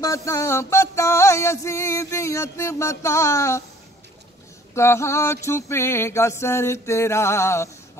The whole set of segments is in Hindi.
बता बता यजीदियत बता। कहाँ छुपेगा सर तेरा?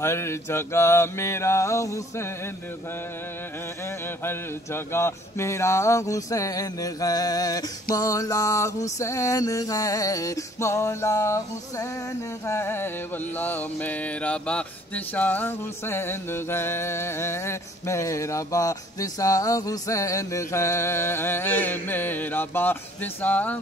हर जगह मेरा हुसैन है, हर जगह मेरा हुसैन है। मौला हुसैन है, मौला हुसैन है, वल्ला मेरा बादशाह हुसैन है, मेरा बादशाह हुसैन है, मेरा बादशाह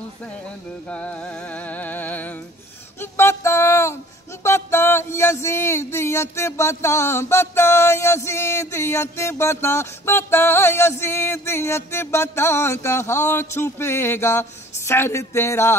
हुसैन है। बता बता यजीदियत बता बता यजीदियत बता बता यजीदियत बता कहाँ छुपेगा सर तेरा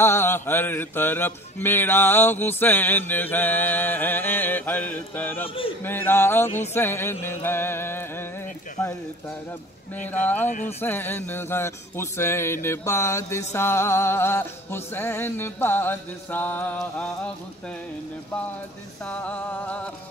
हर तरफ़ मेरा हुसैन है, हर तरफ़ मेरा हुसैन है, हर तरफ़ मेरा हुसैन है, हुसैन बादशाह हुसैन बादशाह हुसैन बादशाह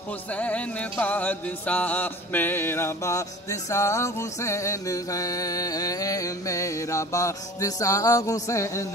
हुसैन बादशाह, मेरा बादशाह हुसैन है, मेरा बादशाह हुसैन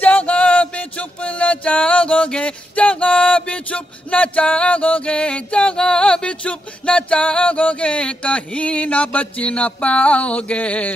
जगह भी छुप न चाहोगे, जगह भी छुप न चाहोगे, जगह भी छुप न चाहोगे, कहीं ना बच न पाओगे।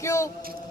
क्यों?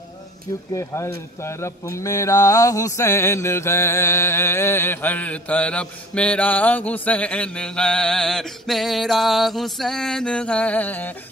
क्योंकि हर तरफ़ मेरा हुसैन है हर तरफ़ मेरा हुसैन है मेरा हुसैन है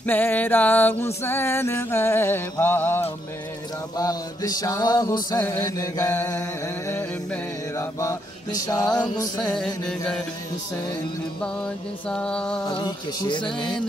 मेरा हुसैन है। हाँ मेरा बादशाह हुसैन है मेरा बादशाह हुसैन है हुसैन बादशाह हुसैन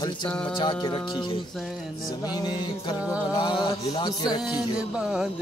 हलचल मचा के रखी है। जमीने करबला हिला के रखी है।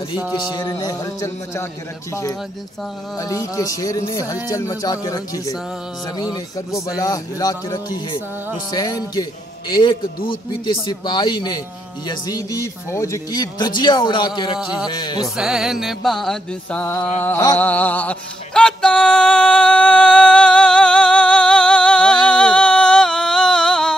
अली के शेर ने हलचल मचा के रखी है। अली के शेर ने हलचल मचा के रखी है। ज़मीन करबला हिला के रखी है। हुसैन के एक दूध पीते सिपाही ने यजीदी फौज की धजिया उड़ा के रखी है। हुसैन बादशाह अता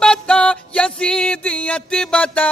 बता यसीदियत बता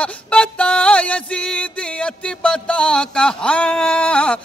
बता यसीदियत बता कहा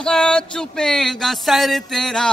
कहा छुपेगा सर तेरा।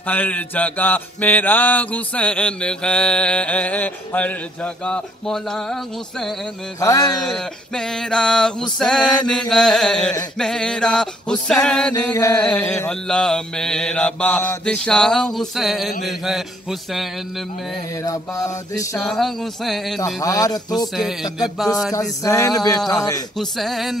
हर जगह मेरा हुसैन है। हर जगह मौला हुसैन है। मेरा हुसैन है। मेरा हुसैन है। अल्लाह मेरा बादशाह हुसैन है। हुसैन मेरा बादशाह हुसैन है। हुसैन तकद्दुस का जैन बैठा है। हुसैन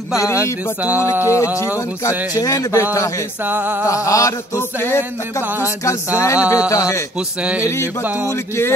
बतूल के जीवन का चैन बैठा है तहारतों तो तकद्दुस का जैन बेटा है। मेरी बतूल के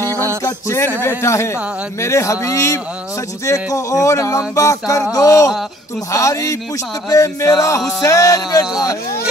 जीवन का चैन बेटा है। मेरे हबीब सजदे को और लंबा कर दो। तुम्हारी पुष्ट पे मेरा हुसैन बेटा है।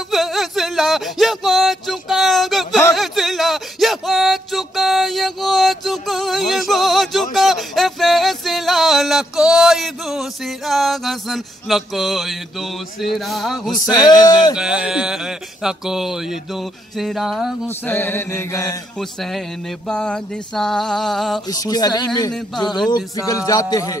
न कोई दूसरा हुसैन है न कोई दूसरा हुसैन गए। हुसैन बादशाह इसके अली में जो लोग पिघल जाते हैं।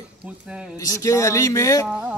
इसके अली में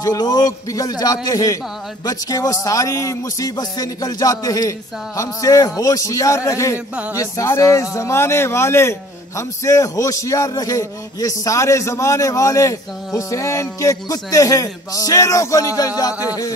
जो लोग पिघल जाते हैं बच के वो सारी मुसीबत से निकल जाते हैं। हमसे होशियार रहे। ये सारे जमाने वाले हमसे होशियार रहे। ये सारे जमाने वाले हुसैन के कुत्ते हैं। शेरों को निकल जाते हैं।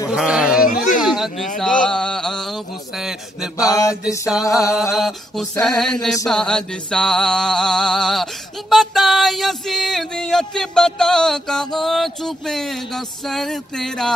बादशाह हुसैन बादशाह बता यसीदियत बता कहाँ छुपेगा सर तेरा।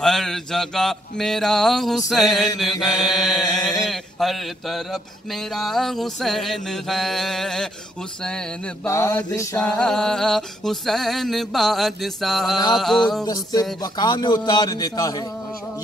हर जगह मेरा हुसैन है। हर तरफ़ मेरा हुसैन है। हुसैन बादशाह हुसैन बादशाह। को दस्ते बका में उतार देता है।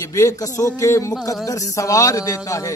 ये बेकसों के मुकद्दर सवार देता है।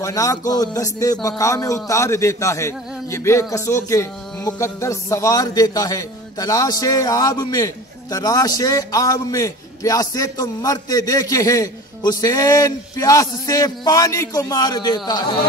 फना को दस्ते बका में उतार देता है। ये बेकसों के मुकद्दर सवार देता है। तलाशे आब में तलाशे आब में प्यासे तो मरते देखे हैं, हुसैन प्यास से पानी को मार देता है।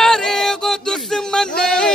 अरे वो दुश्मन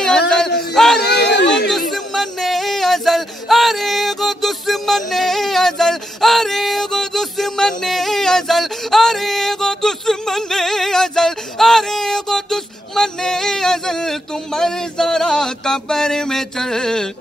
अजल, अरे गो दुश्मन अजल, अरे गो दुश्मन अजल, अरे वो दुश्मन अजल, अरे वो दुश्मन अजल, अरे वो दुश्मन अजल। तुम जरा कबर में चल।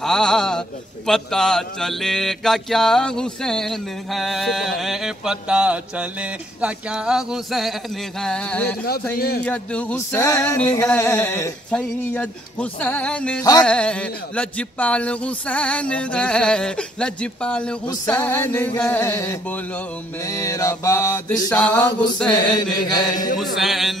हाँ पता चलेगा क्या हुसैन है? पता चलेगा क्या हुसैन है? सैयद हुसैन है, सैयद हुसैन है, लजपाल हुसैन है, लजपाल हुसैन है। बोलो, मेरा बादशाह हुसैन है। हुसैन,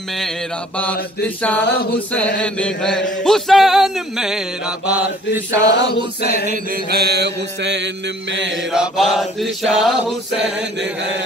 मेरा बादशाह हुसैन है। हुसैन, मेरा बादशाह हुसैन है हुसैन मेरा बादशाह हुसैन है।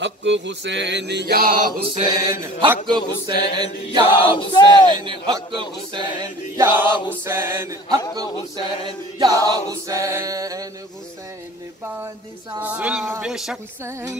हक हुसैन या हुसैन हक हुसैन या हुसैन हक हुसैन या हुसैन हक हुसैन या हुसैन हुसैन बादशाह जुल्म बेशक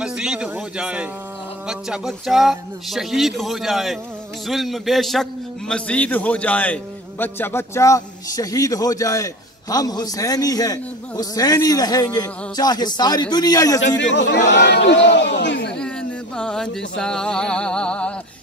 मजीद हो जाए बच्चा बच्चा शहीद हो जाए जुल्म बेशक मजीद हो जाए। बच्चा बच्चा शहीद हो जाए। हम हुसैनी है, हुसैनी रहेंगे। चाहे सारी दुनिया यजीद हो।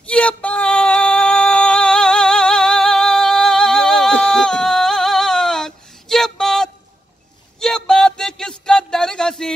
ये किसका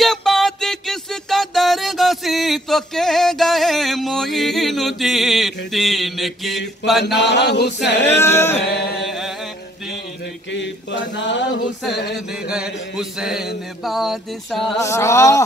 ये बात किसका दर घसी तो के गए मोइनुद्दीन दीन की पनाह हुसैन है। दीन की पनाह हुसैन है। हुसैन बादशाह। शाह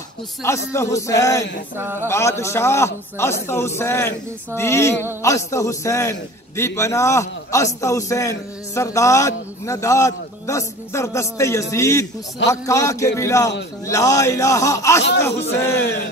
अस्त हुसैन। बादशाह अस्त हुसैन। दी अस्त हुसैन। दीपना अस्त हुसैन। सरदार नदाद दस दर दस्ते यजीद हका के बिला ला इलाहा अस्त हुसैन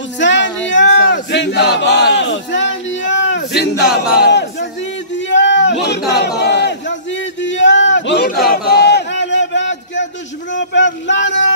हुसैनिया जिंदाबाद हुसैनिया जिंदाबाद यजीदिया मुर्दाबाद यजीदिया मुर्दाबाद अहले बैत के दुश्मनों पर लाना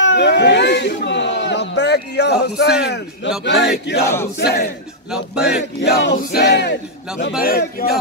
लब्बैक या हुसैन लब्बैक या हुसैन लब्बैक या हुसैन लब्बैक या